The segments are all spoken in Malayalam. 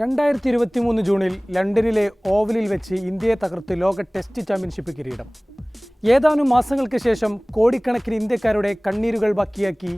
രണ്ടായിരത്തി ഇരുപത്തി മൂന്ന് ജൂണിൽ ലണ്ടനിലെ ഓവലിൽ വെച്ച് ഇന്ത്യയെ തകർത്ത് ലോക ടെസ്റ്റ് ചാമ്പ്യൻഷിപ്പ് കിരീടം. ഏതാനും മാസങ്ങൾക്ക് ശേഷം കോടിക്കണക്കിന് ഇന്ത്യക്കാരുടെ കണ്ണീരുകൾ ബാക്കിയാക്കി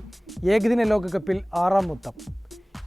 ഏകദിന ലോകകപ്പിൽ ആറാം മുത്തം.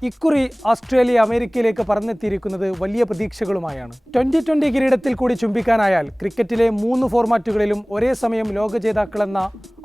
ഇക്കുറി ഓസ്ട്രേലിയ അമേരിക്കയിലേക്ക് പറന്നെത്തിയിരിക്കുന്നത് വലിയ പ്രതീക്ഷകളുമായാണ്. ട്വന്റി ട്വന്റി കിരീടത്തിൽ കൂടി ചുംബിക്കാനായാൽ ക്രിക്കറ്റിലെ മൂന്ന് ഫോർമാറ്റുകളിലും ഒരേ സമയം ലോക ജേതാക്കളെന്ന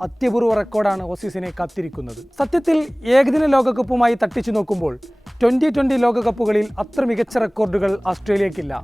അത്യപൂർവ റെക്കോർഡാണ് ഓസീസിനെ കാത്തിരിക്കുന്നത്. സത്യത്തിൽ ഏകദിന ലോകകപ്പുമായി തട്ടിച്ചു നോക്കുമ്പോൾ ട്വന്റി ട്വന്റി ലോകകപ്പുകളിൽ അത്ര മികച്ച റെക്കോർഡുകൾ ഓസ്ട്രേലിയക്കില്ല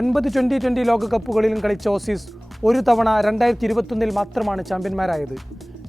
ഒൻപത് ട്വന്റി ട്വന്റി ലോകകപ്പുകളിലും കളിച്ച ഓസീസ് ഒരു തവണ രണ്ടായിരത്തി ഇരുപത്തൊന്നിൽ മാത്രമാണ് ചാമ്പ്യന്മാരായത്.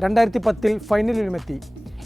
രണ്ടായിരത്തി പത്തിൽ ഫൈനലിലുമെത്തി.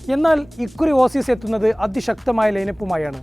എന്നാൽ ഇക്കുറി ഓസീസ് എത്തുന്നത് അതിശക്തമായ ലൈനപ്പുമായാണ്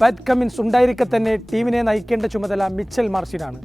പാറ്റ് കമ്മിൻസ് ഉണ്ടായിരിക്കെ തന്നെ ടീമിനെ നയിക്കേണ്ട ചുമതല മിച്ചൽ മാർഷിനാണ്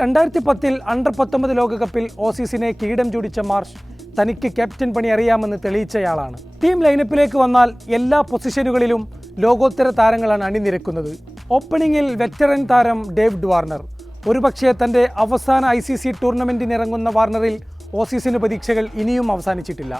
രണ്ടായിരത്തി പത്തിൽ അണ്ടർ പത്തൊമ്പത് ലോകകപ്പിൽ ഓസീസിനെ കിരീടം ചൂടിച്ച മാർഷ് തനിക്ക് ക്യാപ്റ്റൻ പണി അറിയാമെന്ന് തെളിയിച്ചയാളാണ്. ടീം ലൈനപ്പിലേക്ക് വന്നാൽ എല്ലാ പൊസിഷനുകളിലും ലോകോത്തര താരങ്ങളാണ് അണിനിരക്കുന്നത്. ഓപ്പണിംഗിൽ വെറ്ററൻ താരം ഡേവിഡ് വാർണർ ഒരുപക്ഷെ തന്റെ അവസാന ഐ സി സി ടൂർണമെന്റിനിറങ്ങുന്ന വാർണറിൽ ഓസീസിന് പ്രതീക്ഷകൾ ഇനിയും അവസാനിച്ചിട്ടില്ല.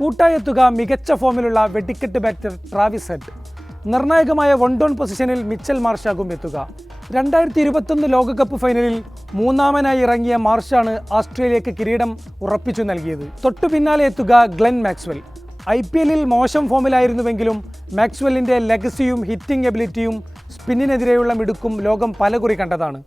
കൂട്ടായെത്തുക മികച്ച ഫോമിലുള്ള വെടിക്കെട്ട് ബാറ്റർ ട്രാവിസ് ഹെഡ്. നിർണായകമായ വൺ ഡൗൺ പൊസിഷനിൽ മിച്ചൽ മാർഷാകും എത്തുക. രണ്ടായിരത്തി ഇരുപത്തൊന്ന് ലോകകപ്പ് ഫൈനലിൽ മൂന്നാമനായി ഇറങ്ങിയ മാർഷാണ് ഓസ്ട്രേലിയക്ക് കിരീടം ഉറപ്പിച്ചു നൽകിയത്. തൊട്ടു പിന്നാലെ എത്തുക ഗ്ലെൻ മാക്സ്വെൽ. ഐ പി എല്ലിൽ മോശം ഫോമിലായിരുന്നുവെങ്കിലും മാക്സ്വെല്ലിന്റെ ലെഗസിയും ഹിറ്റിംഗ് എബിലിറ്റിയും സ്പിന്നിനെതിരെയുള്ള മിടുക്കും ലോകം പലകുറി കണ്ടതാണ്.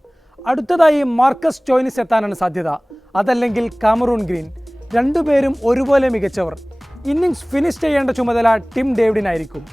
അടുത്തതായി മാർക്കസ് ചോയ്നിസ് എത്താനാണ് സാധ്യത. അതല്ലെങ്കിൽ കാമറൂൺ ഗ്രീൻ. രണ്ടുപേരും ഒരുപോലെ മികച്ചവർ. ഇന്നിങ്സ് ഫിനിഷ് ചെയ്യേണ്ട ചുമതല ടിം ഡേവിഡിനായിരിക്കും.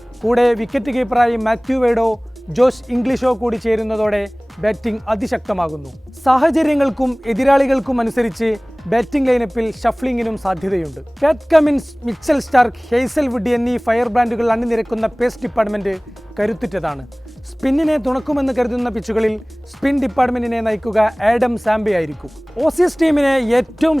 കൂടെ വിക്കറ്റ് കീപ്പറായി മാത്യു വേഡോ ജോസ് ഇംഗ്ലീഷോ കൂടി ചേരുന്നതോടെ ബാറ്റിംഗ് അതിശക്തമാകുന്നു. സാഹചര്യങ്ങൾക്കും എതിരാളികൾക്കും അനുസരിച്ച് ബാറ്റിംഗ് ലൈനപ്പിൽ ഷഫ്ലിംഗിനും സാധ്യതയുണ്ട്. Pat Cummins Mitchell Starc Hazlewood എന്നീ ഫയർ ബ്രാൻഡുകൾ അണിനിരക്കുന്ന പേസ് ഡിപ്പാർട്ട്മെന്റ് കരുത്തുറ്റതാണ്. സ്പിന്നിനെ തുണക്കുമെന്ന് കരുതുന്ന പിച്ചുകളിൽ സ്പിൻ ഡിപ്പാർട്ട്മെന്റിനെ നയിക്കുക ആഡം സാംബെ ആയിരിക്കും ഓസീസ് ടീമിനെ ഏറ്റവും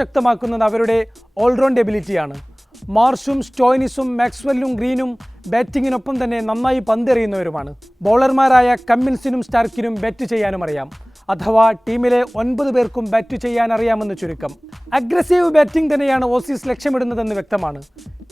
ശക്തമാക്കുന്നത് അവരുടെ ഓൾറൗണ്ട് എബിലിറ്റിയാണ് മാർഷും സ്റ്റോയിനിസും മാക്സ്വെല്ലും ഗ്രീനും ബാറ്റിങ്ങിനൊപ്പം തന്നെ നന്നായി പന്തെറിയുന്നവരുമാണ്. ബൗളർമാരായ കമ്മിൻസിനും സ്റ്റാർക്കിനും ബാറ്റ് ചെയ്യാനും അറിയാം. അഥവാ ടീമിലെ ഒൻപത് പേർക്കും ബാറ്റ് ചെയ്യാൻ അറിയാമെന്ന് ചുരുക്കം. അഗ്രസീവ് ബാറ്റിംഗ് തന്നെയാണ് ഓസീസ് ലക്ഷ്യമിടുന്നതെന്ന് വ്യക്തമാണ്.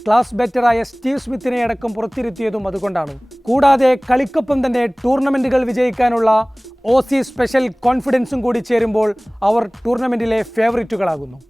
ക്ലാസ് ബാറ്ററായ സ്റ്റീവ് സ്മിത്തിനെ അടക്കം പുറത്തിരുത്തിയതും അതുകൊണ്ടാണ്. കൂടാതെ കളിക്കൊപ്പം തന്നെ ടൂർണമെന്റുകൾ വിജയിക്കാനുള്ള ഓസീസ് സ്പെഷ്യൽ കോൺഫിഡൻസും കൂടി ചേരുമ്പോൾ അവർ ടൂർണമെന്റിലെ ഫേവറിറ്റുകളാകുന്നു.